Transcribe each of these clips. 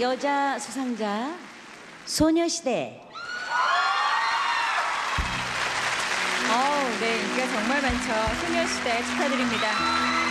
여자 수상자 소녀시대 어우, 네, 인기가 정말 많죠. 소녀시대 축하드립니다.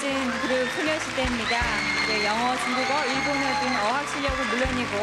이루어진 그룹 소녀시대입니다. 네, 영어, 중국어, 일본어 등 어학 실력은 물론이고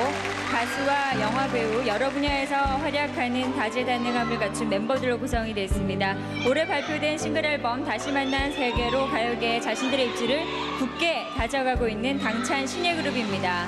가수와 영화 배우 여러 분야에서 활약하는 다재다능함을 갖춘 멤버들로 구성이 됐습니다. 올해 발표된 싱글 앨범 다시 만난 세계로 가요계에 자신들의 입지를 굳게 다져가고 있는 당찬 신예 그룹입니다.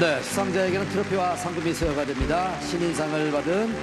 네, 수상자에게는 트로피와 상금이 수여가 됩니다. 신인상을 받은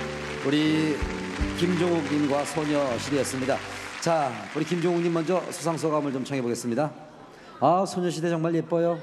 우리 김종욱님과 소녀시대였습니다. 자, 우리 김종욱님 먼저 수상 소감을 좀 청해 보겠습니다. 아, 소녀시대 정말 예뻐요.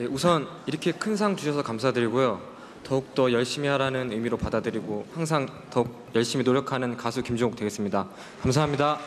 예, 우선 이렇게 큰 상 주셔서 감사드리고요. 더욱 더 열심히 하라는 의미로 받아들이고 항상 더욱 열심히 노력하는 가수 김종욱 되겠습니다. 감사합니다.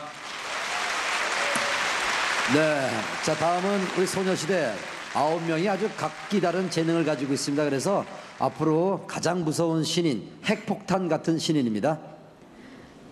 네, 자 다음은 우리 소녀시대 아홉 명이 아주 각기 다른 재능을 가지고 있습니다. 그래서 앞으로 가장 무서운 신인, 핵폭탄 같은 신인입니다.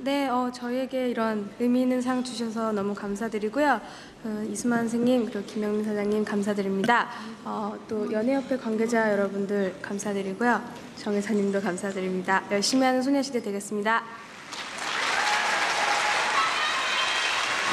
네, 어, 저희에게 이런 의미 있는 상 주셔서 너무 감사드리고요. 어, 이수만 선생님 그리고 김영민 사장님 감사드립니다. 어, 또 연예협회 관계자 여러분들 감사드리고요. 정 회사님도 감사드립니다. 열심히 하는 소녀시대 되겠습니다.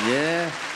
예.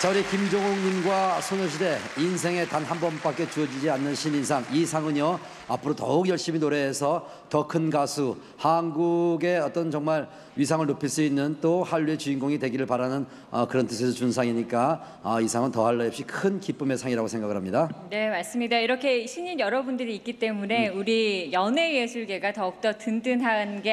자, 우리 김종욱님과 소녀시대 인생에 단 한 번밖에 주어지지 않는 신인상 이 상은요 앞으로 더욱 열심히 노래해서 더 큰 가수 한국의 어떤 정말 위상을 높일 수 있는 또 한류의 주인공이 되기를 바라는 어, 그런 뜻에서 준 상이니까 어, 이 상은 더할 나위 없이 큰 기쁨의 상이라고 생각을 합니다. 네, 맞습니다. 이렇게 신인 여러분들이 있기 때문에 우리 연예 예술계가 더욱더 든든한 게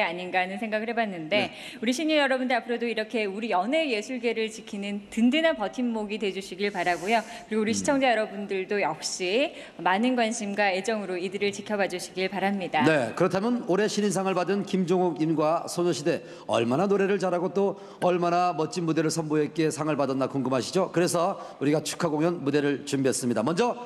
아닌가 하는 생각을 해봤는데 우리 신인 여러분들 앞으로도 이렇게 우리 연예 예술계를 지키는 든든한 버팀목 손목이 돼주시길 바라고요. 그리고 우리 음. 시청자 여러분들도 역시 많은 관심과 애정으로 이들을 지켜봐 주시길 바랍니다. 네, 그렇다면 올해 신인상을 받은 김종욱님과 소녀시대 얼마나 노래를 잘하고 또 얼마나 멋진 무대를 선보였기에 상을 받았나 궁금하시죠? 그래서 우리가 축하 공연 무대를 준비했습니다. 먼저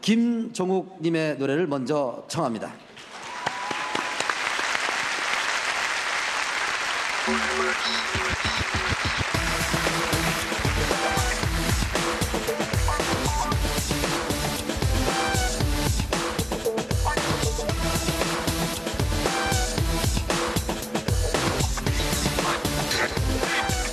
김종욱님의 노래를 먼저 청합니다.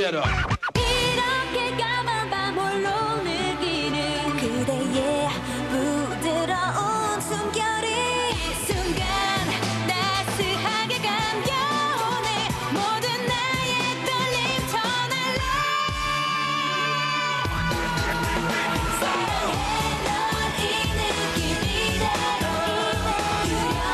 get up.